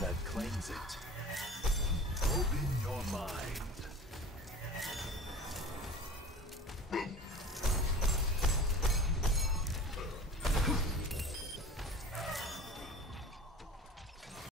that claims it.